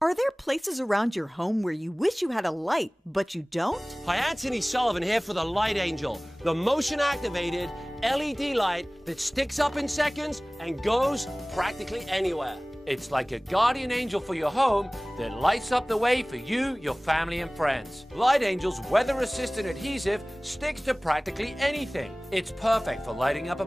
Are there places around your home where you wish you had a light, but you don't? Hi, Anthony Sullivan here for the Light Angel, the motion activated LED light that sticks up in seconds and goes practically anywhere. It's like a guardian angel for your home that lights up the way for you, your family, and friends. Light Angel's weather resistant adhesive sticks to practically anything. It's perfect for lighting up a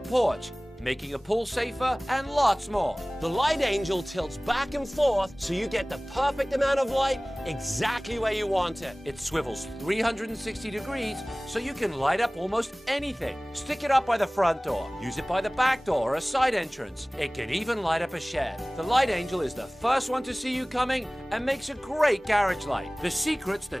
porch, making a pool safer, and lots more. The Light Angel tilts back and forth so you get the perfect amount of light exactly where you want it. It swivels 360 degrees so you can light up almost anything. Stick it up by the front door, use it by the back door or a side entrance. It can even light up a shed. The Light Angel is the first one to see you coming and makes a great garage light. The secret's the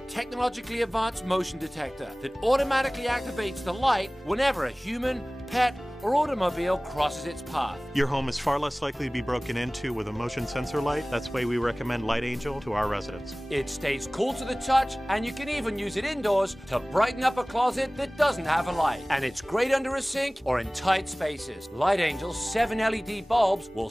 technologically advanced motion detector that automatically activates the light whenever a human, pet, or automobile crosses its path. Your home is far less likely to be broken into with a motion sensor light. That's why we recommend Light Angel to our residents. It stays cool to the touch, and you can even use it indoors to brighten up a closet that doesn't have a light. And it's great under a sink or in tight spaces. Light Angel's 7 LED bulbs will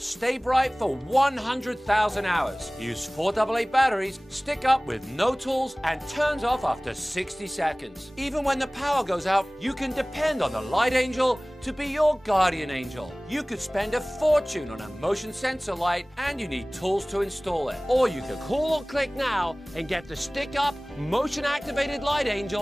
stay bright for 100,000 hours. Use 4 AA batteries, stick up with no tools, and turns off after 60 seconds. Even when the power goes out, you can depend on the Light Angel to be your guardian angel. You could spend a fortune on a motion sensor light and you need tools to install it. Or you could call or click now and get the stick up motion activated light angel